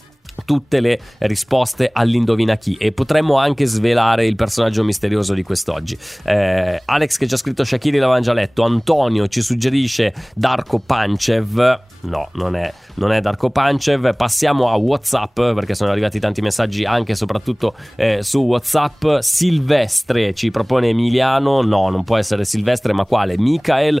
tutte le risposte all'indovina chi e potremmo anche svelare il personaggio misterioso di quest'oggi. Eh, Alex che ci ha scritto Shakiri l'aveva già letto, Antonio ci suggerisce Darko Panchev, no, non è non è Darko Panchev. Passiamo a WhatsApp perché sono arrivati tanti messaggi anche e soprattutto eh, su WhatsApp. Silvestre ci propone Emiliano. No, non può essere Silvestre, ma quale? Michael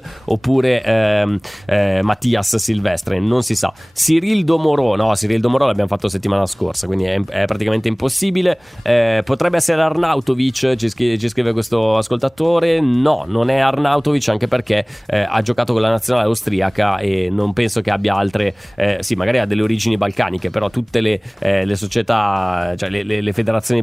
oppure ehm, eh, Mattias Silvestre? Non si sa. Cyril Domoro. No, Cyril Domoro l'abbiamo fatto settimana scorsa, quindi è, è praticamente impossibile. Eh, potrebbe essere Arnautovic, ci scrive, ci scrive, questo ascoltatore. No, non è Arnautovic, anche perché eh, ha giocato con la nazionale austriaca e non penso che abbia altre eh, sì, magari ha delle origini balcaniche, però tutte le, eh, le società, cioè le, le, le, federazioni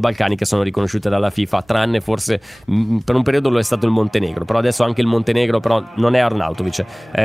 balcaniche sono riconosciute dalla FIFA, tranne forse mh, mm, per un periodo lo è stato il Montenegro, però adesso anche il Montenegro però non è Arnautovic, eh,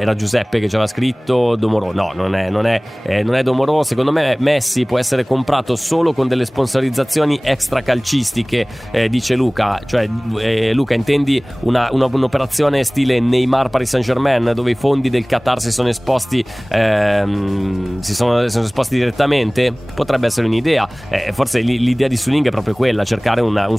era Giuseppe che ci aveva scritto Domorò, no, non è, non è, eh, non è Domorò, secondo me Messi può essere comprato solo con delle sponsorizzazioni extra calcistiche, eh, dice Luca, cioè eh, Luca intendi una, una, un'operazione stile Neymar Paris Saint Germain dove i fondi del Qatar si sono esposti eh, ehm, si sono, sono, esposti direttamente, potrebbe essere un'idea. Eh, forse l'idea di Suning è proprio quella, cercare una, un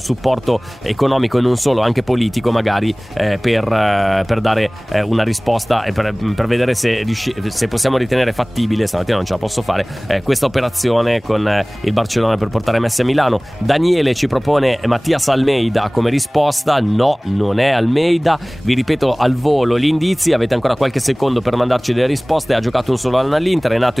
supporto economico e non solo, anche politico magari, eh, per, eh, per, dare eh, una risposta e per, per vedere se, se, possiamo ritenere fattibile, stamattina non ce la posso fare, questa operazione con eh, il Barcellona per portare Messi a Milano. Daniele ci propone Mattias Almeida come risposta, no, non è Almeida. Vi ripeto al volo gli indizi, avete ancora qualche secondo per mandarci delle risposte, ha giocato un solo anno all'Inter, è nato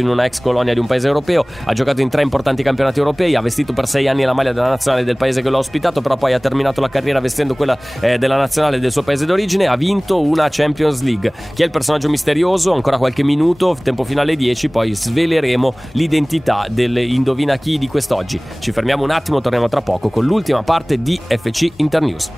in una ex colonia di un paese europeo, ha giocato in tre importanti campionati europei, ha vestito per sei anni la maglia della nazionale del paese che l'ha ospitato, però poi ha terminato la carriera vestendo quella eh, della nazionale del suo paese d'origine, ha vinto una Champions League. Chi è il personaggio misterioso? Ancora qualche minuto, tempo finale 10, poi sveleremo l'identità dell'indovina chi di quest'oggi. Ci fermiamo un attimo, torniamo tra poco con l'ultima parte di FC Internews.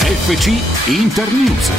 FC Internews.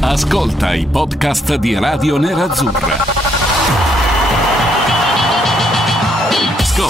Ascolta i podcast di Radio Nerazzurra.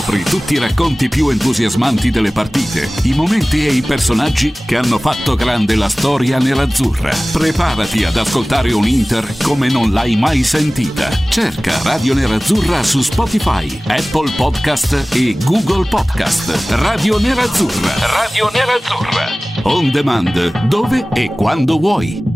Scopri tutti i racconti più entusiasmanti delle partite, i momenti e i personaggi che hanno fatto grande la storia nerazzurra. Preparati ad ascoltare un Inter come non l'hai mai sentita. Cerca Radio Nerazzurra su Spotify, Apple Podcast e Google Podcast. Radio Nerazzurra. Radio Nerazzurra. On demand, dove e quando vuoi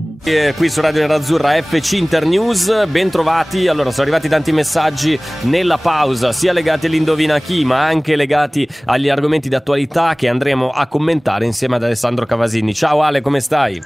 qui su Radio Nerazzurra FC Internews, ben trovati. Allora, sono arrivati tanti messaggi nella pausa, sia legati all'indovina chi, ma anche legati agli argomenti d'attualità che andremo a commentare insieme ad Alessandro Cavasini. Ciao Ale, come stai?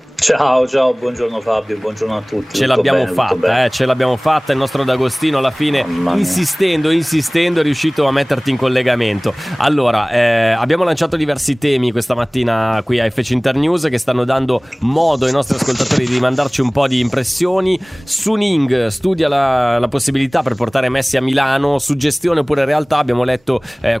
Ciao, ciao, buongiorno Fabio, buongiorno a tutti. Ce l'abbiamo bene, fatta, eh, ce l'abbiamo fatta. Il nostro D'Agostino alla fine, insistendo, insistendo, è riuscito a metterti in collegamento. Allora, eh, abbiamo lanciato diversi temi questa mattina qui a FC Internews che stanno dando modo ai nostri ascoltatori di mandarci un po' di impressioni. Suning studia la, la possibilità per portare Messi a Milano, suggestione oppure realtà. Abbiamo letto eh,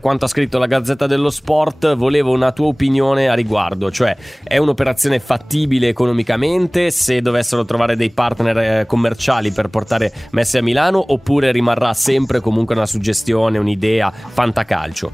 quanto ha scritto la Gazzetta dello Sport. Volevo una tua opinione a riguardo, cioè è un'operazione fattibile con economicamente se dovessero trovare dei partner eh, commerciali per portare Messi a Milano oppure rimarrà sempre comunque una suggestione, un'idea fantacalcio?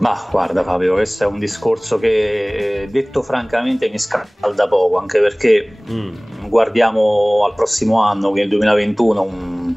Ma guarda Fabio, questo è un discorso che detto francamente mi scalda poco, anche perché mm. guardiamo al prossimo anno, quindi il 2021, un,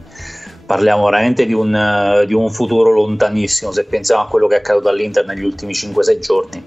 parliamo veramente di un, di un, futuro lontanissimo se pensiamo a quello che è accaduto all'Inter negli ultimi 5-6 giorni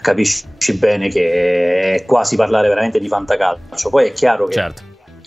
capisci bene che è quasi parlare veramente di fantacalcio. Poi è chiaro che certo.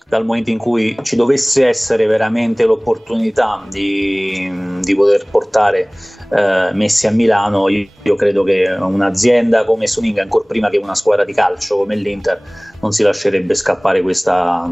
Dal momento in cui ci dovesse essere veramente l'opportunità di, di poter portare eh, Messi a Milano, io, io, credo che un'azienda come Suning, ancora prima che una squadra di calcio come l'Inter, non si lascerebbe scappare questa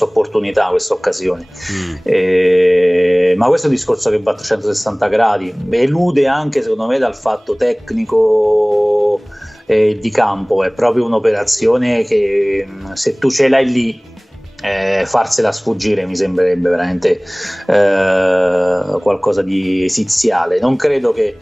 opportunità, questa occasione. Mm. E, ma questo è un discorso che va a 360 gradi, elude anche secondo me dal fatto tecnico eh, di campo, è proprio un'operazione che se tu ce l'hai lì eh, farsela sfuggire mi sembrerebbe veramente eh, qualcosa di esiziale. Non credo che,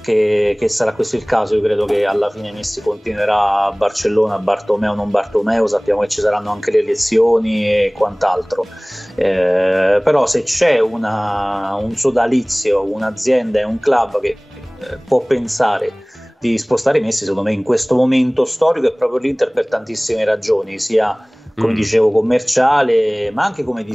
che, che, sarà questo il caso, io credo che alla fine Messi continuerà a Barcellona, Bartomeo non Bartomeo, sappiamo che ci saranno anche le elezioni e quant'altro. Eh, però se c'è una, un sodalizio, un'azienda e un club che eh, può pensare di spostare Messi secondo me in questo momento storico è proprio l'Inter per tantissime ragioni sia come mm. dicevo commerciale ma anche come di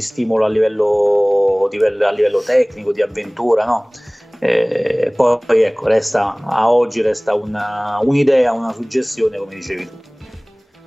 stimolo a livello, a livello tecnico di avventura no? eh, poi ecco resta a oggi resta una, un'idea una suggestione come dicevi tu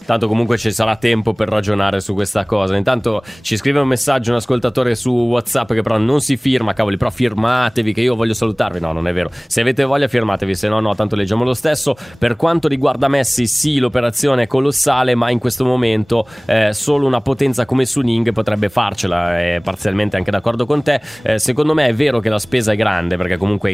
Tanto comunque ci sarà tempo per ragionare su questa cosa. Intanto ci scrive un messaggio un ascoltatore su WhatsApp che però non si firma, cavoli, però firmatevi che io voglio salutarvi. No, non è vero. Se avete voglia firmatevi, se no no, tanto leggiamo lo stesso. Per quanto riguarda Messi, sì, l'operazione è colossale, ma in questo momento eh, solo una potenza come Suning potrebbe farcela, è parzialmente anche d'accordo con te. Eh, secondo me è vero che la spesa è grande, perché comunque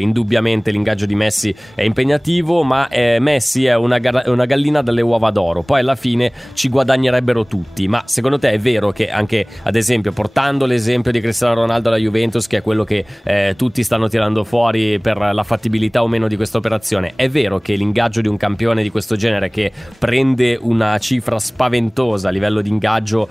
indubbiamente l'ingaggio di Messi è impegnativo, ma eh, Messi è una, ga- una gallina dalle uova d'oro. Poi alla fine fine ci guadagnerebbero tutti. Ma secondo te è vero che anche, ad esempio, portando l'esempio di Cristiano Ronaldo alla Juventus, che è quello che eh, tutti stanno tirando fuori per la fattibilità o meno di questa operazione, è vero che l'ingaggio di un campione di questo genere che prende una cifra spaventosa a livello di ingaggio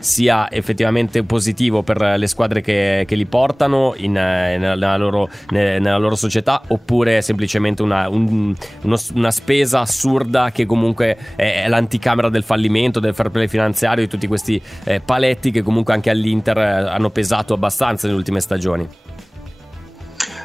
sia effettivamente positivo per le squadre che, che li portano in, eh, nella, loro, nella, loro, società oppure semplicemente una, un, uno, una, spesa assurda che comunque è, è, l'anticamera del fallimento, del fair play finanziario, di tutti questi eh, paletti che comunque anche all'Inter eh, hanno pesato abbastanza nelle ultime stagioni.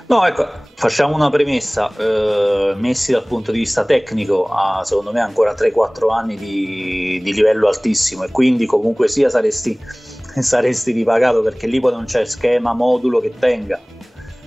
No, ecco, facciamo una premessa. Eh, Messi dal punto di vista tecnico ha secondo me ancora 3-4 anni di, di, livello altissimo e quindi comunque sia saresti, saresti ripagato perché lì poi non c'è schema, modulo che tenga.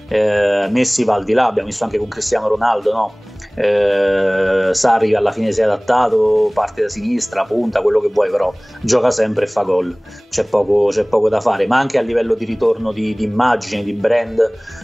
Eh, Messi va al di là, abbiamo visto anche con Cristiano Ronaldo, no? Eh, Sarri alla fine si è adattato, parte da sinistra, punta, quello che vuoi, però gioca sempre e fa gol, c'è poco, c'è poco da fare, ma anche a livello di ritorno di, di immagine, di brand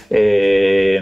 eh,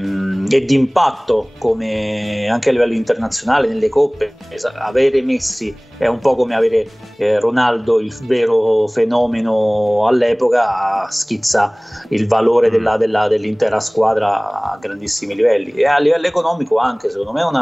e di impatto, come anche a livello internazionale nelle coppe, avere Messi è un po' come avere eh, Ronaldo, il vero fenomeno all'epoca, schizza il valore mm. della, della, dell'intera squadra a grandissimi livelli e a livello economico anche, secondo me una,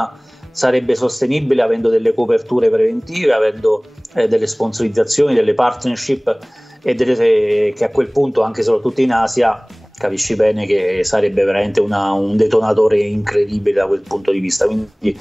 sarebbe sostenibile avendo delle coperture preventive, avendo eh, delle sponsorizzazioni, delle partnership e delle, che a quel punto, anche soprattutto in Asia, capisci bene che sarebbe veramente una, un detonatore incredibile da quel punto di vista. Quindi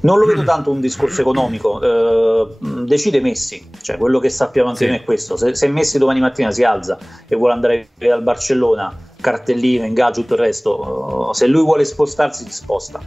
non lo vedo tanto un discorso economico, eh, decide Messi, cioè quello che sappiamo anche sì. noi è questo, se, se, Messi domani mattina si alza e vuole andare al Barcellona, cartellino, ingaggio, tutto il resto, uh, se lui vuole spostarsi si sposta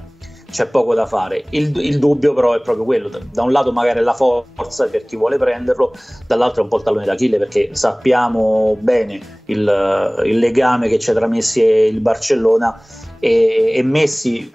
c'è poco da fare. Il, il, dubbio però è proprio quello, da un lato magari la forza per chi vuole prenderlo, dall'altro un po' il tallone d'Achille perché sappiamo bene il, il legame che c'è tra Messi e il Barcellona e, e Messi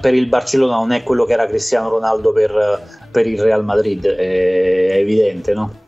per il Barcellona non è quello che era Cristiano Ronaldo per, per il Real Madrid, è evidente, no?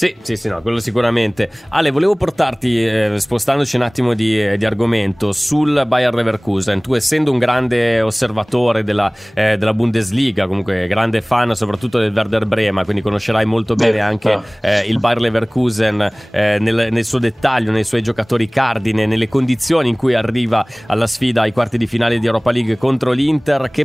Sì, sì, sì, no, quello sicuramente. Ale, volevo portarti, eh, spostandoci un attimo di, eh, di, argomento, sul Bayer Leverkusen. Tu, essendo un grande osservatore della, eh, della, Bundesliga, comunque grande fan soprattutto del Werder Brema, quindi conoscerai molto bene anche eh, il Bayer Leverkusen eh, nel, nel, suo dettaglio, nei suoi giocatori cardine, nelle condizioni in cui arriva alla sfida ai quarti di finale di Europa League contro l'Inter. Che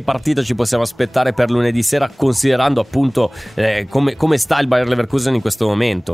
partita ci possiamo aspettare per lunedì sera, considerando appunto come, come sta il Bayer Leverkusen in questo momento?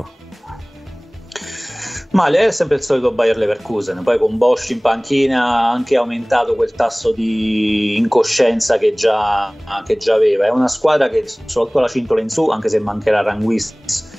Ma lei è sempre il solito Bayer Leverkusen, poi con Bosch in panchina ha anche aumentato quel tasso di incoscienza che già, che già aveva. È una squadra che soprattutto la cintola in su, anche se mancherà Ranguis,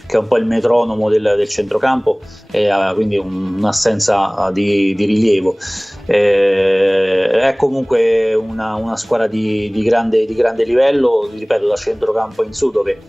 che è un po' il metronomo del, del centrocampo, e ha quindi un, un'assenza di, di rilievo. Eh, è comunque una, una squadra di, di, grande, di grande livello, ripeto, da centrocampo in su dove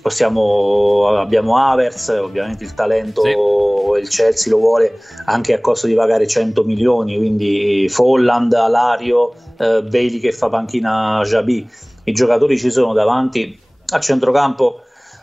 possiamo, abbiamo Avers, ovviamente il talento sì. il Chelsea lo vuole anche a costo di pagare 100 milioni, quindi Folland, Alario, eh, Bailey che fa panchina Jabi, i giocatori ci sono davanti a centrocampo.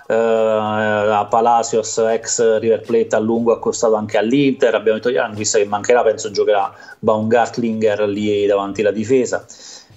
Uh, a Palacios ex River Plate a lungo accostato anche all'Inter abbiamo detto Janguis che mancherà penso giocherà Baumgartlinger lì davanti alla difesa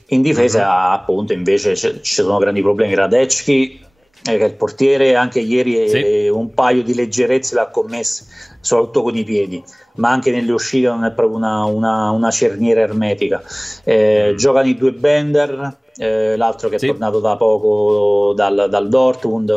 in difesa mm-hmm. appunto invece ci sono grandi problemi Radecki eh, il portiere anche ieri sì. eh, un paio di leggerezze l'ha commesse, soprattutto con i piedi, ma anche nelle uscite non è proprio una, una, una cerniera ermetica. Eh, mm. giocano i due Bender, eh, l'altro che sì. è tornato da poco dal, dal Dortmund,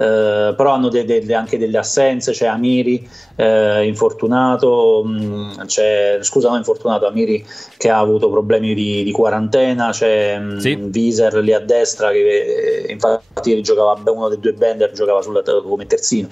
eh, però hanno de, de, anche delle assenze, c'è Amiri eh, infortunato, mh, mm, c'è, scusa non infortunato, Amiri che ha avuto problemi di, di quarantena, c'è mh, mm, sì. Viser lì a destra che eh, infatti giocava uno dei due bender, giocava sulla, come terzino.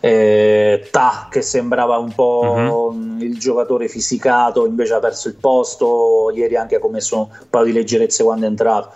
Eh, Ta che sembrava un po' uh-huh. il giocatore fisicato invece ha perso il posto ieri anche ha commesso un paio di leggerezze quando è entrato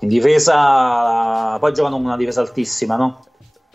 in difesa poi giocano una difesa altissima no?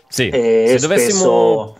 Sì, e se dovessimo...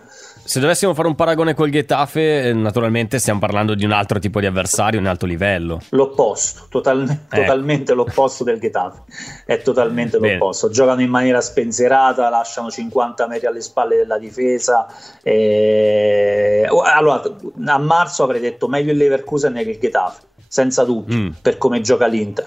Se dovessimo fare un paragone col Getafe, eh, naturalmente stiamo parlando di un altro tipo di avversario, un alto livello. L'opposto, eh. totalmente l'opposto del Getafe. È totalmente l'opposto. Giocano in maniera spensierata, lasciano 50 metri alle spalle della difesa. E... Allora, a marzo avrei detto meglio il Leverkusen che il Getafe, senza dubbio, mm. per come gioca l'Inter.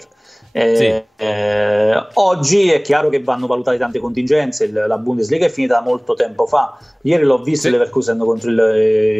Eh, sì. eh, oggi è chiaro che vanno valutate tante contingenze, il, la Bundesliga è finita molto tempo fa, ieri l'ho visto sì. Leverkusen contro il,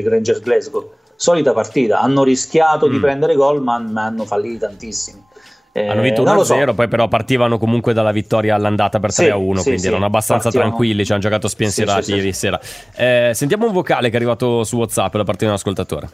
il Rangers Glasgow, solita partita, hanno rischiato mm. di prendere gol ma, ma hanno fallito tantissimi. Eh, hanno vinto 1-0, so. poi però partivano comunque dalla vittoria all'andata per 3-1, sì, quindi sì, erano abbastanza partivano. tranquilli, ci hanno giocato spensierati ieri sera. Eh, sentiamo un vocale che è arrivato su WhatsApp da parte di un ascoltatore.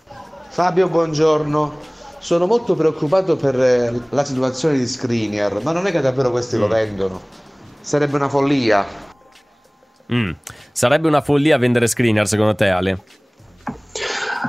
Fabio, buongiorno. Sono molto preoccupato per eh, la situazione di Screener, ma non è che davvero questi mm. lo vendono. Sarebbe una follia. Mm. Sarebbe una follia vendere Screener secondo te Ale?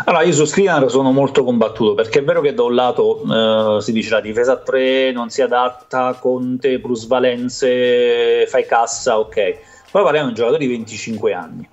Allora, io su Screener sono molto combattuto perché è vero che da un lato eh, si dice la difesa a 3 non si adatta, Conte, plusvalenze, fai cassa, ok. Poi parliamo di un giocatore di 25 anni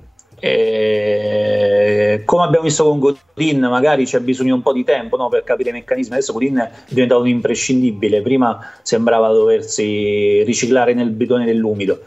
e come abbiamo visto con Godin, magari c'è bisogno un po' di tempo no, per capire i meccanismi. Adesso Godin è diventato un imprescindibile. Prima sembrava doversi riciclare nel bidone dell'umido.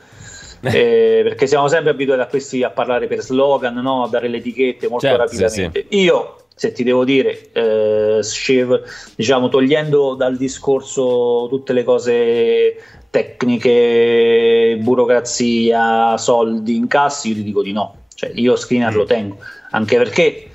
Eh, perché siamo sempre abituati a questi a parlare per slogan, no? a dare le etichette molto certo, rapidamente. Sì. Io, se ti devo dire, eh, Shev, diciamo, togliendo dal discorso tutte le cose tecniche, burocrazia, soldi, incassi, io ti dico di no cioè, io screener lo mm. tengo, anche perché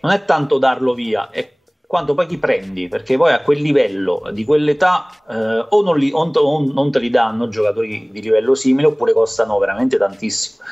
non è tanto darlo via, è quanto poi ti prendi, perché poi a quel livello, di quell'età, eh, o, non li, o, o non te li danno giocatori di livello simile, oppure costano veramente tantissimo.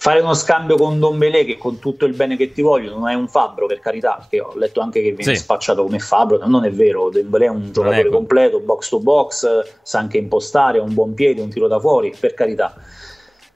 Fare uno scambio con Don Belé, che con tutto il bene che ti voglio, non è un fabbro per carità, perché ho letto anche che viene sì. spacciato come fabbro, non è vero, Don Belé è un giocatore completo, box to box, sa anche impostare, ha un buon piede, un tiro da fuori, per carità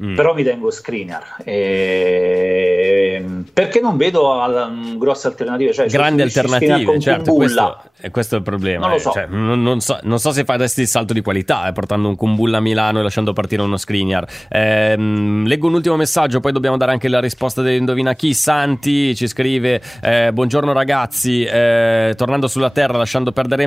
Mm. Però mi tengo screener e... perché non vedo al, grosse alternative. Cioè, Grandi alternative, certo. Questo, questo, è il problema. Non, eh. so. Cioè, non, non, so, non, so. se faresti il salto di qualità eh, portando un Kumbulla a Milano e lasciando partire uno screener. Eh, leggo un ultimo messaggio, poi dobbiamo dare anche la risposta dell'indovina chi. Santi ci scrive: eh, Buongiorno ragazzi, eh, tornando sulla terra, lasciando perdere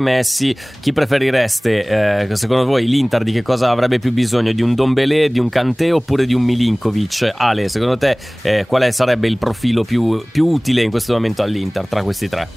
Messi, chi preferireste? Secondo voi l'Inter di che cosa avrebbe più bisogno? Di un Dombelé, di un Cantè oppure di un Milinkovic. Ale, secondo te eh, quale sarebbe il profilo più, più utile in questo momento all'Inter tra questi tre?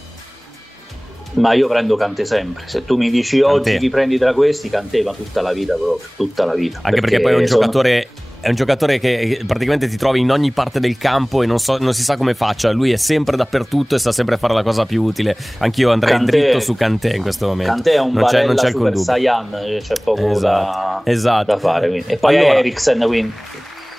Ma io prendo Cante sempre. Se tu mi dici oggi chi prendi tra questi, Cante va tutta la vita proprio, tutta la vita. Anche perché, perché poi è un sono... giocatore è un giocatore che praticamente ti trovi in ogni parte del campo e non, so, non, si sa come faccia. Lui è sempre dappertutto e sa sempre fare la cosa più utile. Anch'io andrei Kanté, dritto su Kanté in questo momento. Kanté è un non c'è, non c'è Super Saiyan, c'è poco esatto, da, esatto. da, fare. Quindi. E poi allora, Eriksen, quindi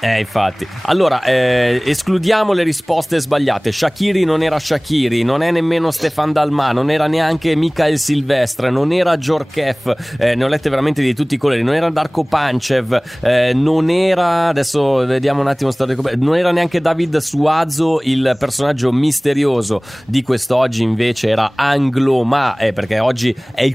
eh, infatti. Allora, eh, escludiamo le risposte sbagliate. Shakiri non era Shakiri, non è nemmeno Stefan Dalma, non era neanche Mikhail Silvestre, non era Jorkev, eh, ne ho lette veramente di tutti i colori, non era Darko Panchev, eh, non era, adesso vediamo un attimo, non era neanche David Suazo, il personaggio misterioso di quest'oggi invece era Angloma, eh, perché oggi è il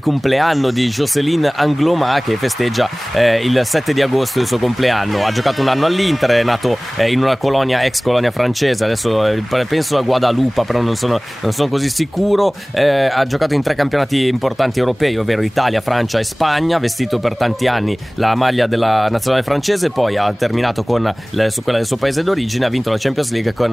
compleanno di Jocelyn Angloma che festeggia eh, il 7 di agosto il suo compleanno. Ha giocato un anno all'Inter l'Inter, è nato eh, in una colonia, ex colonia francese, adesso eh, penso a Guadalupe, però non sono, non sono così sicuro. Eh, ha giocato in tre campionati importanti europei, ovvero Italia, Francia e Spagna, vestito per tanti anni la maglia della nazionale francese, poi ha terminato con le, su quella del suo paese d'origine, ha vinto la Champions League con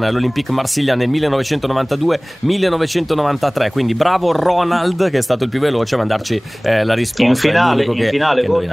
l'Olympique Marsiglia nel 1992-1993. Quindi bravo Ronald, che è stato il più veloce a mandarci eh, la risposta. In finale, in finale con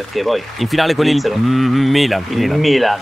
perché poi in finale con il Milan. Il Milan. Milan.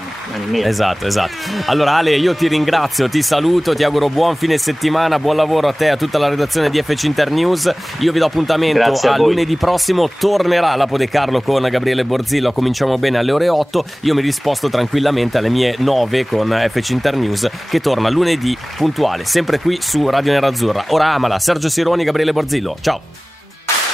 Esatto, esatto. Allora Ale, io ti ringrazio, ti saluto, ti auguro buon fine settimana, buon lavoro a te e a tutta la redazione di FC Internews. Io vi do appuntamento a, a lunedì prossimo, tornerà la De Carlo con Gabriele Borzillo, cominciamo bene alle ore 8, io mi risposto tranquillamente alle mie 9 con FC Internews che torna lunedì puntuale, sempre qui su Radio Nerazzurra. Ora amala, Sergio Sironi, Gabriele Borzillo. Ciao.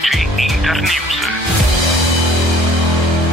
FC Internews.